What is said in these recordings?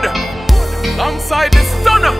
Bud, alongside the stunner.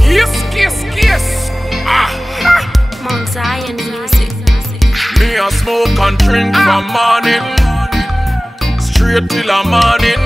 Yes, yes, yes. Ah, Mount Zion music. me a smoke and drink from morning, straight till a morning.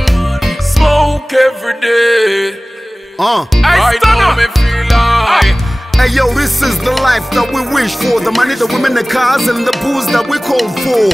Smoke every day. Uh. I right now me feel like. Hey yo, this is the life that we wish for. The money, the women, the cars, and the booze that we call for.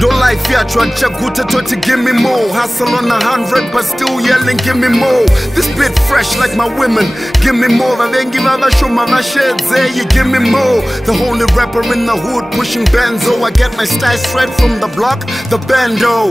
Don't like fiat, chaguta toti, give me more. Hustle on a hundred, but still yelling, give me more. This bit fresh like my women, give me more. I then give a show my sheds, hey, you give me more. The only rapper in the hood pushing benzo. I get my style straight from the block, the bando.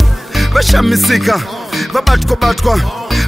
vashamisika vabatwa batwa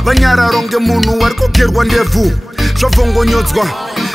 vanyararonge munhu wari kugerwa ndebvu zvabvongonyodzwa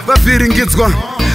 vavhiringidzwa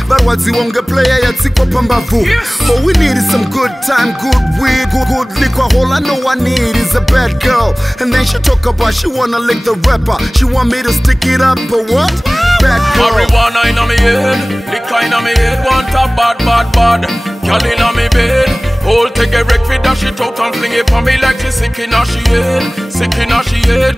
varwadziwa ngeplaya yatsikwa pambavhu but we need some good time good weed good, good liquor. All i know i need is a bad girl. And then she talk about she wanna lick the rapper. She want me to stick it up but what? Bad girl. Marijuana in me head, liquor in me head, want a bad, bad, bad. Girl in me bed, hold take a wreck with that shit out and fling it on me like she sick in her she head, sick in her she head.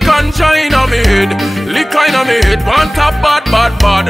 Ganja in me head, liquor in me head, want a bad, bad, bad.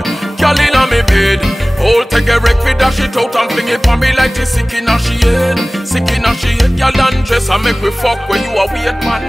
Out and fling it on me like she sick in her she head, sick in her she head. Girl undress and make we fuck when you a weird man.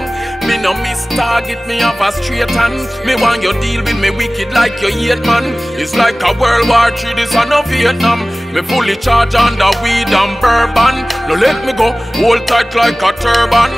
Me no miss target, me have a straight hand. Me want you deal with me wicked like your hate man. It's like a World War III, this a no Vietnam. Me fully charge under weed and bourbon. No let me go, hold tight like a turban.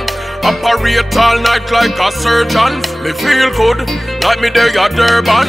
Operate all night like a surgeon. Me feel good, like me there a Durban.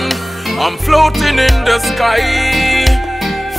I'm floating in the sky,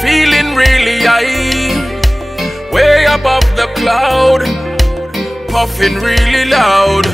feeling really high, way above the cloud puffing really loud.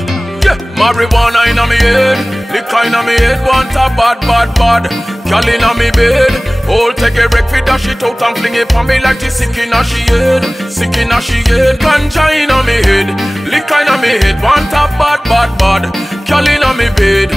Yeah, marijuana in me head, liquor in me head, want a bad, bad, bad. Girl in me bed, hold take a wreck for that shit out and fling it on me like she sick in she head, sick in she head. Ganja in me head, liquor in me head, want a bad, bad, bad. Girl in me bed,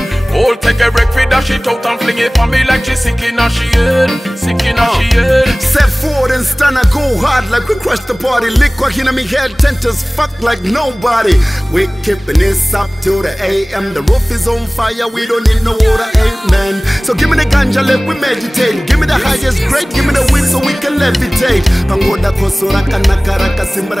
take a wreck for that shit out and fling it on me like she sick in her she head, sick in her oh. she head. Step forward and stand and go hard like we crush the party. Liquor in me head, tent as fuck like nobody. We keeping this up till the AM. The roof is on fire, we don't need no water, amen. So give me the ganja, let we meditate. Give me the highest grade, give me the wind so we can levitate. Pangoda kosora kanaka raka simba.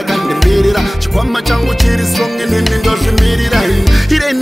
Chikwama changu chiri strong and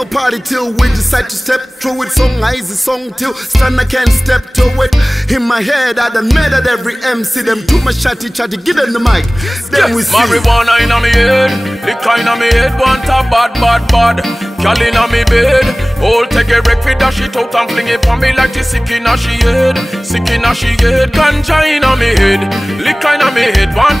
no party till we decide to step through it. Song easy song till stand I can't step to it. In my head, I done murdered every MC. Them too much chatty chatty, give them the mic. Then we see. Marijuana in me head, liquor in me head, want a bad, bad, bad. Girl in me bed, hold take a wreck with that shit out and fling it on me like she sick in her she head, sick in her she head. Ganja in me head, liquor in me head, want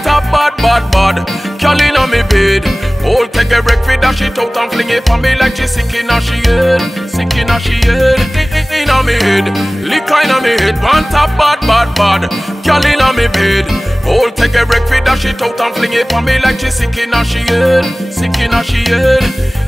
a bad, bad, bad. Girl in me bed, hold take a wreck with that shit out and fling it on me like she sick in her she head, sick in her she head. In me head, liquor in me head, want a bad, bad, bad. Girl in me bed, hold take a wreck with that shit out and fling it on me like she sick in her she head, sick in her she head.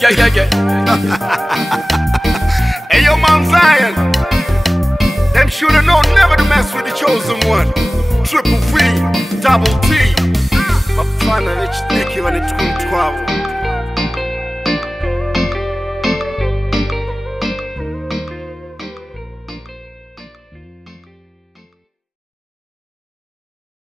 Yeah, yeah, yeah. Hey yo, Mount Zion. Them shoulda known never to mess with the chosen one. Triple V, double T. Mafana nechidiki vanetwin Paulo.